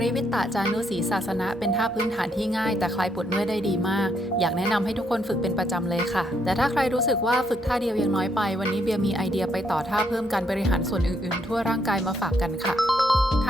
ริวิตตจานุสีศาสนะเป็นท่าพื้นฐานที่ง่าย แต่คลายปวดเมื่อยได้ดีมาก อยากแนะนำให้ทุกคนฝึกเป็นประจำเลยค่ะ แต่ถ้าใครรู้สึกว่าฝึกท่าเดียวยังน้อยไป วันนี้เบียร์มีไอเดียไปต่อท่าเพิ่มการบริหารส่วนอื่นๆ ทั่วร่างกายมาฝากกันค่ะ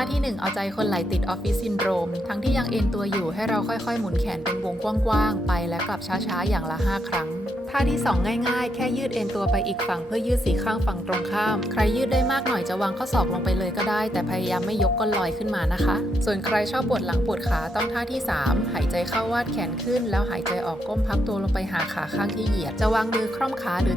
ท่าที่ 1 เอาใจคนไหลติดออฟฟิศซินโดรม ทั้งที่ยังเอ็นตัวอยู่ให้เราค่อยๆ หมุนแขนเป็นวงกว้างๆ ไปและกลับช้าๆ อย่างละ 5 ครั้ง ท่าที่ 2 ง่ายๆ แค่ยืดเอ็นตัวไปอีกฝั่งเพื่อยืดสีข้างฝั่งตรงข้าม ใครยืดได้มากหน่อยจะวางข้อศอกลงไปเลยก็ได้ แต่พยายามไม่ยกก้นลอยขึ้นมานะคะ ส่วนใครชอบปวดหลังปวดขาต้องท่าที่ 3 หายใจเข้าวาดแขนขึ้น แล้วหายใจออกก้มพับตัวลงไปหาขาข้างที่เหยียด จะวางมือคล่อมขาหรือ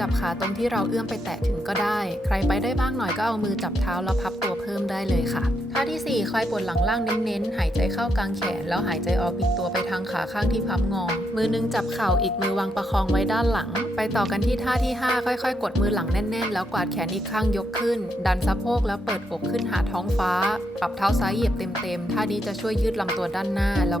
จับขาตรงที่เราเอื้อมไปแตะถึงก็ได้ ใครไปได้บ้างหน่อยก็เอามือจับเท้าแล้วพับตัวเพิ่มได้เลย ค่ะ ท่าที่ 4 คลายปวดหลังล่างเน้นๆ หายใจเข้ากลางแขน แล้วหายใจออกบิดตัวไปทางขาข้างที่พับงอ มือนึงจับเข่าอีกมือวางประคองไว้ด้านหลัง ไปต่อกันที่ท่าที่ 5 ค่อยๆ กดมือหลังแน่น ๆ แล้วกวาดแขนอีกข้างยกขึ้น ดันสะโพกแล้วเปิดอกขึ้นหาท้องฟ้า ปรับเท้าซ้ายเหยียบเต็มๆ ท่านี้จะช่วยยืดลำตัวด้านหน้า แล้ว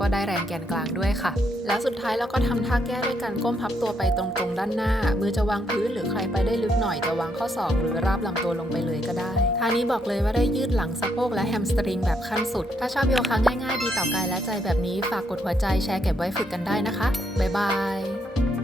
ก็ได้แรงแกนกลางด้วยค่ะ แล้วสุดท้ายเราก็ทำท่าแก้ด้วยการก้มพับตัวไปตรงๆ ด้านหน้า มือจะวางพื้นหรือใครไปได้ลึกหน่อยจะวางข้อศอกหรือราบลำตัวลงไปเลยก็ได้ ท่านี้บอกเลยว่าได้ยืดหลังสะโพกและแฮมสตริงแบบขั้นสุด ถ้าชอบโยคะง่ายๆ ดีต่อกายและใจแบบนี้ฝากกดหัวใจแชร์เก็บไว้ฝึกกันได้นะคะ บ๊ายบาย